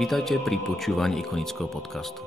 Vítajte pri počúvaní ikonického podcastu.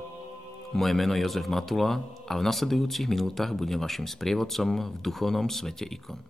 Moje meno je Jozef Matula a v nasledujúcich minútach budem vašim sprievodcom v duchovnom svete ikon.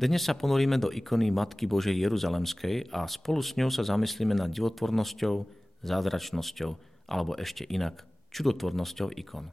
Dnes sa ponoríme do ikony Matky Božej Jeruzalemskej a spolu s ňou sa zamyslíme nad divotvornosťou, zázračnosťou alebo ešte inak čudotvornosťou ikon.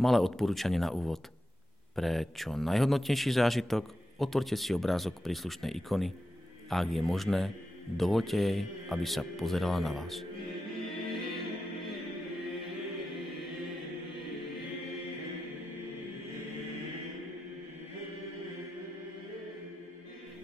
Malé odporúčanie na úvod. Pre čo najhodnotnejší zážitok otvorte si obrázok príslušnej ikony a ak je možné, Dovolte jej, aby sa pozerala na vás.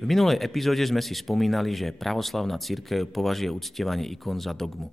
V minulej epizóde sme si spomínali, že pravoslavná církev považuje uctievanie ikon za dogmu.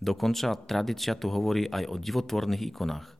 Dokonca tradícia tu hovorí aj o divotvorných ikonách.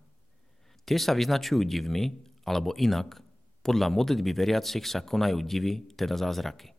Tie sa vyznačujú divmi, alebo inak, podľa modlitby veriacich sa konajú divy, teda zázraky.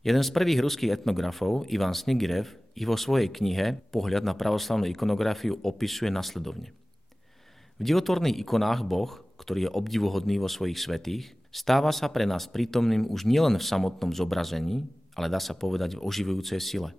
Jeden z prvých ruských etnografov, Ivan Snigirev, i vo svojej knihe Pohľad na pravoslavnú ikonografiu opisuje nasledovne. V divotvorných ikonách Boh, ktorý je obdivuhodný vo svojich svetých, stáva sa pre nás prítomným už nielen v samotnom zobrazení, ale dá sa povedať v oživujúcej sile.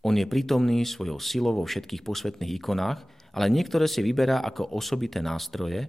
On je prítomný svojou silou vo všetkých posvetných ikonách, ale niektoré si vyberá ako osobité nástroje,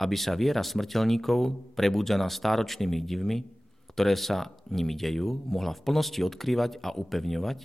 aby sa viera smrteľníkov, prebudzaná stáročnými divmi, ktoré sa nimi dejú, mohla v plnosti odkrývať a upevňovať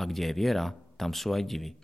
a kde je viera, tam sú aj divy.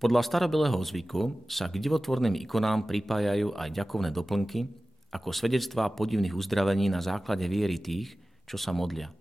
Podľa starobilého zvyku sa k divotvorným ikonám pripájajú aj ďakovné doplnky ako svedectvá podivných uzdravení na základe viery tých, čo sa modlia.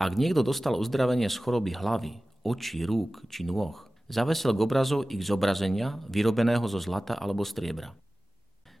Ak niekto dostal uzdravenie z choroby hlavy, očí, rúk či nôh, zavesel k obrazov ich zobrazenia vyrobeného zo zlata alebo striebra.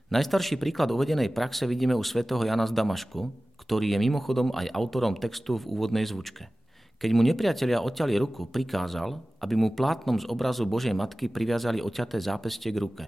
Najstarší príklad uvedenej praxe vidíme u svätého Jana z Damašku, ktorý je mimochodom aj autorom textu v úvodnej zvučke. Keď mu nepriatelia odťali ruku, prikázal, aby mu plátnom z obrazu Božej Matky priviazali oťaté zápestie k ruke.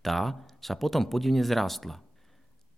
Tá sa potom podivne zrástla.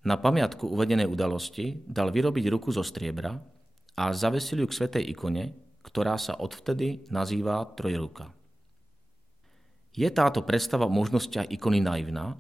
Na pamiatku uvedenej udalosti dal vyrobiť ruku zo striebra a zavesil ju k svetej ikone, ktorá sa odvtedy nazýva Trojruka. Je táto predstava o ikony naivná,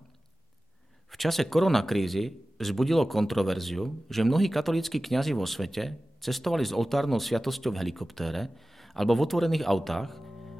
v čase koronakrízy vzbudilo kontroverziu, že mnohí katolíckí kňazi vo svete cestovali s oltárnou sviatosťou v helikoptére alebo v otvorených autách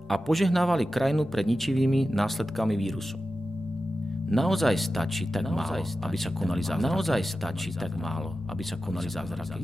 a požehnávali krajinu pred ničivými následkami vírusu. Naozaj stačí tak málo, aby sa konali zázraky. Naozaj stačí tak málo, aby sa konali zázraky.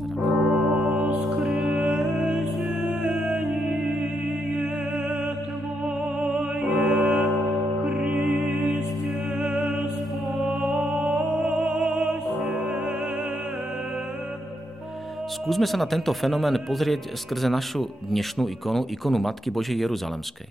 Skúsme sa na tento fenomén pozrieť skrze našu dnešnú ikonu, ikonu Matky Božej Jeruzalemskej.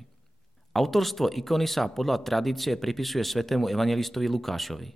Autorstvo ikony sa podľa tradície pripisuje svetému evangelistovi Lukášovi.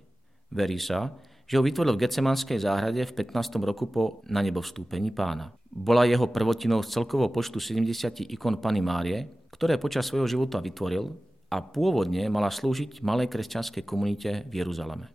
Verí sa, že ho vytvoril v Gecemanskej záhrade v 15. roku po na nebo vstúpení pána. Bola jeho prvotinou z celkového počtu 70 ikon Pany Márie, ktoré počas svojho života vytvoril a pôvodne mala slúžiť malej kresťanskej komunite v Jeruzaleme.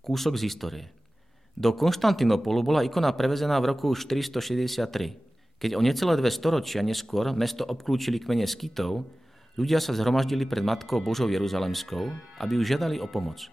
Kúsok z histórie. Do Konštantinopolu bola ikona prevezená v roku 463. Keď o necelé dve storočia neskôr mesto obklúčili kmene Skitov, ľudia sa zhromaždili pred Matkou Božou Jeruzalemskou, aby ju žiadali o pomoc.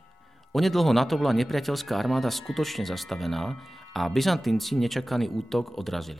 Onedlho na to bola nepriateľská armáda skutočne zastavená a Byzantínci nečakaný útok odrazili.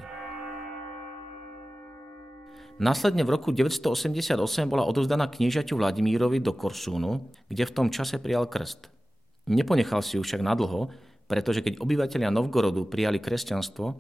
Následne v roku 988 bola odovzdaná kniežaťu Vladimírovi do Korsúnu, kde v tom čase prijal krst. Neponechal si ju však nadlho, pretože keď obyvateľia Novgorodu prijali kresťanstvo,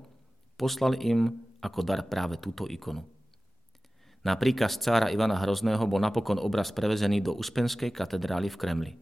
poslal im ako dar práve túto ikonu. Na príkaz cára Ivana Hrozného bol napokon obraz prevezený do Uspenskej katedrály v Kremli.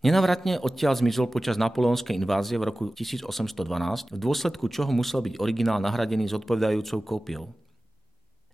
Nenavratne odtiaľ zmizol počas napoleonskej invázie v roku 1812, v dôsledku čoho musel byť originál nahradený s odpovedajúcou kópiou.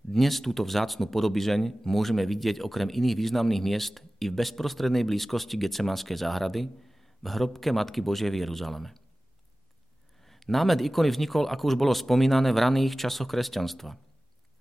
Dnes túto vzácnu podobizeň môžeme vidieť okrem iných významných miest i v bezprostrednej blízkosti Getsemanskej záhrady, v hrobke Matky Božej v Jeruzaleme. Námed ikony vznikol, ako už bolo spomínané, v raných časoch kresťanstva.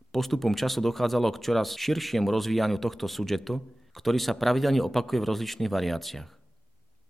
Postupom času dochádzalo k čoraz širšiemu rozvíjaniu tohto subjektu, ktorý sa pravidelne opakuje v rozličných variáciách.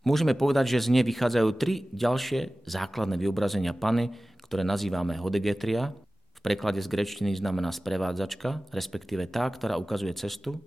Môžeme povedať, že z nej vychádzajú tri ďalšie základné vyobrazenia Pany, ktoré nazývame hodegetria, v preklade z grečtiny znamená sprevádzačka, respektíve tá, ktorá ukazuje cestu,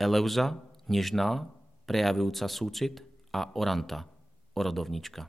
eleuza, nežná, prejavujúca súcit a oranta, orodovnička.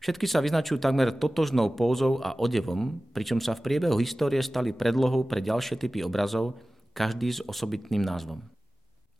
Všetky sa vyznačujú takmer totožnou pózou a odevom, pričom sa v priebehu histórie stali predlohou pre ďalšie typy obrazov, každý s osobitným názvom.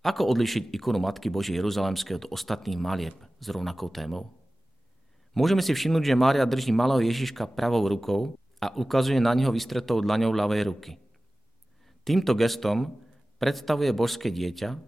Ako odlišiť ikonu Matky Božej Jeruzalemskej od ostatných malieb s rovnakou témou? Môžeme si všimnúť, že Mária drží malého Ježiška pravou rukou a ukazuje na neho vystretou dlaňou ľavej ruky. Týmto gestom predstavuje božské dieťa,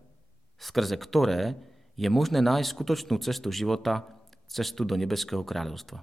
skrze ktoré je možné nájsť skutočnú cestu života cestu do nebeského kráľovstva.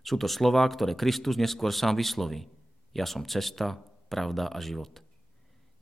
Sú to slová, ktoré Kristus neskôr sám vysloví. Ja som cesta, pravda a život.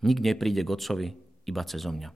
Nik nepríde k Otcovi iba cez mňa.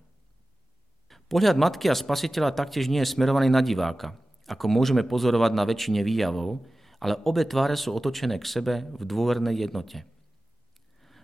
Pohľad Matky a Spasiteľa taktiež nie je smerovaný na diváka, ako môžeme pozorovať na väčšine výjavov, ale obe tváre sú otočené k sebe v dôvernej jednote.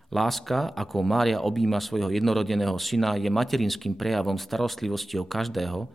Láska, ako Mária objíma svojho jednorodeného syna, je materinským prejavom starostlivosti o každého,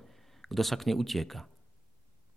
kto sa k nej utieka.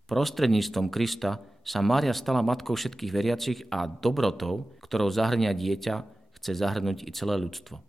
Prostredníctvom Krista sa Mária stala matkou všetkých veriacich a dobrotou, ktorou zahrňa dieťa, chce zahrnúť i celé ľudstvo.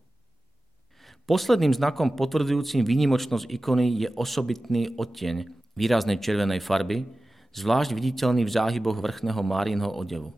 Posledným znakom potvrdzujúcim výnimočnosť ikony je osobitný odtieň výraznej červenej farby, zvlášť viditeľný v záhyboch vrchného Márinho odevu.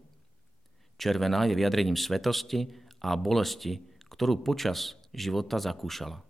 Červená je vyjadrením svetosti a bolesti, ktorú počas života zakúšala.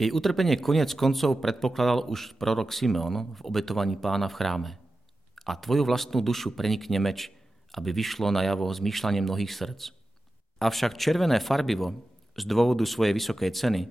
Jej utrpenie konec koncov predpokladal už prorok Simeon v obetovaní pána v chráme. A tvoju vlastnú dušu prenikne meč, aby vyšlo najavo zmýšľanie mnohých srdc. Avšak červené farbivo z dôvodu svojej vysokej ceny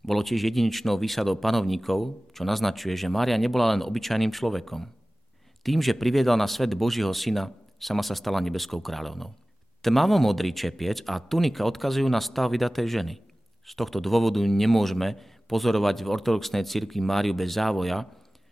bolo tiež jedinečnou výsadou panovníkov, čo naznačuje, že Mária nebola len obyčajným človekom. Tým, že priviedla na svet Božího syna, sama sa stala nebeskou kráľovnou. Tmavo-modrý čepiec a tunika odkazujú na stav vydatej ženy. Z tohto dôvodu nemôžeme pozorovať v ortodoxnej cirkvi Máriu bez závoja,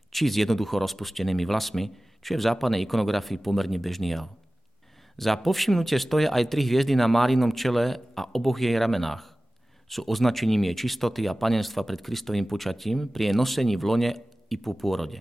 či s jednoducho rozpustenými vlasmi, čo je v západnej ikonografii pomerne bežný jav. Za povšimnutie stoja aj tri hviezdy na Márinom čele a oboch jej ramenách. Sú označením jej čistoty a panenstva pred Kristovým počatím pri jej nosení v lone i po pôrode.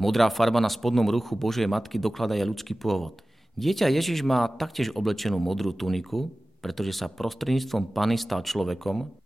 Modrá farba na spodnom ruchu Božej Matky dokladá jej ľudský pôvod. Dieťa Ježiš má taktiež oblečenú modrú tuniku, pretože sa prostredníctvom Pany stal človekom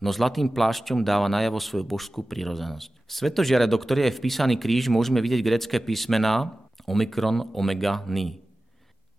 no zlatým plášťom dáva najavo svoju božskú prírodzenosť. V svetožiare, do ktorej je vpísaný kríž, môžeme vidieť grecké písmená omikron, omega, ni.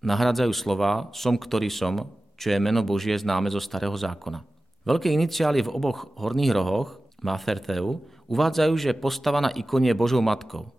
Nahradzajú slova som, ktorý som, čo je meno Božie známe zo starého zákona. Veľké iniciály v oboch horných rohoch, Maferteu, uvádzajú, že postava na ikone je Božou matkou.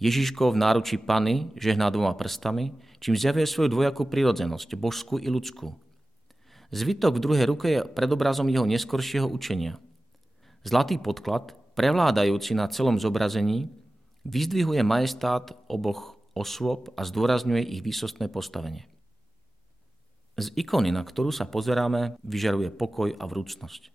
Ježiško v náručí Pany žehná dvoma prstami, čím zjavuje svoju dvojakú prírodzenosť, božskú i ľudskú. Zvytok v druhej ruke je predobrazom jeho neskoršieho učenia. Zlatý podklad, prevládajúci na celom zobrazení, vyzdvihuje majestát oboch osôb a zdôrazňuje ich výsostné postavenie. Z ikony, na ktorú sa pozeráme, vyžaruje pokoj a vrúcnosť.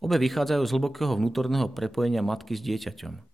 Obe vychádzajú z hlbokého vnútorného prepojenia matky s dieťaťom.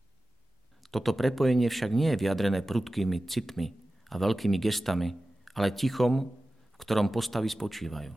Toto prepojenie však nie je vyjadrené prudkými citmi a veľkými gestami, ale tichom, v ktorom postavy spočívajú.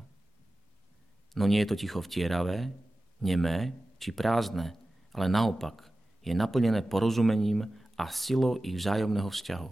No nie je to ticho vtieravé, nemé či prázdne, ale naopak je naplnené porozumením a silou ich vzájomného vzťahu.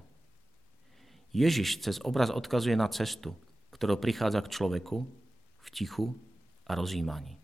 Ježiš cez obraz odkazuje na cestu, ktorou prichádza k človeku v tichu a rozjímaní.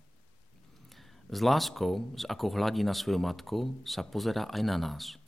S láskou, s akou hladí na svoju matku, sa pozerá aj na nás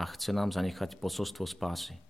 a chce nám zanechať posolstvo spásy.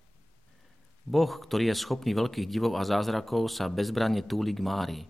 Boh, ktorý je schopný veľkých divov a zázrakov, sa bezbranne túli k Márii,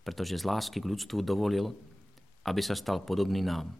pretože z lásky k ľudstvu dovolil, aby sa stal podobný nám.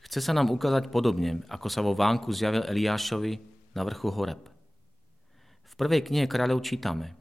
Chce sa nám ukázať podobne, ako sa vo vánku zjavil Eliášovi na vrchu Horeb. V prvej knihe kráľov čítame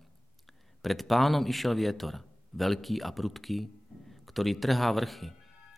Pred pánom išiel vietor, veľký a prudký, ktorý trhá vrchy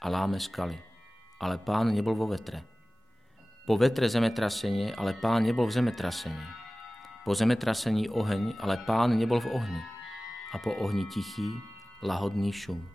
a láme skaly, ale pán nebol vo vetre. Po vetre zemetrasenie, ale pán nebol v zemetrasení po zemetrasení oheň, ale pán nebol v ohni. A po ohni tichý, lahodný šum.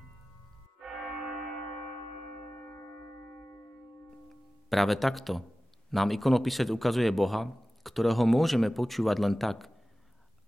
Práve takto nám ikonopisec ukazuje Boha, ktorého môžeme počúvať len tak,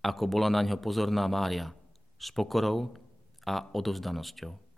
ako bola na ňo pozorná Mária, s pokorou a odovzdanosťou.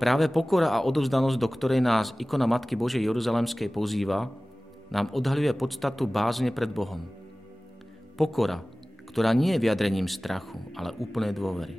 Práve pokora a odovzdanosť, do ktorej nás ikona Matky Božej Jeruzalemskej pozýva, nám odhaľuje podstatu bázne pred Bohom. Pokora, ktorá nie je vyjadrením strachu, ale úplnej dôvery.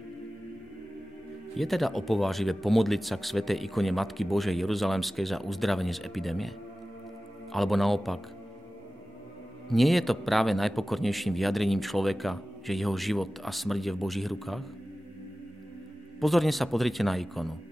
Je teda opováživé pomodliť sa k svetej ikone Matky Božej Jeruzalemskej za uzdravenie z epidémie? Alebo naopak, nie je to práve najpokornejším vyjadrením človeka, že jeho život a smrť je v Božích rukách? Pozorne sa pozrite na ikonu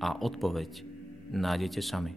a odpoveď nájdete sami.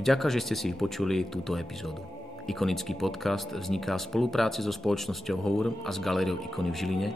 Vďaka, že ste si vypočuli túto epizódu. Ikonický podcast vzniká v spolupráci so spoločnosťou Hour a s galériou Ikony v Žiline,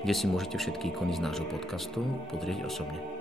kde si môžete všetky ikony z nášho podcastu pozrieť osobne.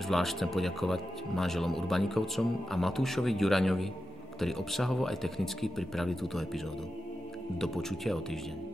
Zvlášť chcem poďakovať manželom Urbanikovcom a Matúšovi Ďuraňovi, ktorí obsahovo aj technicky pripravili túto epizódu. Do počutia o týždeň.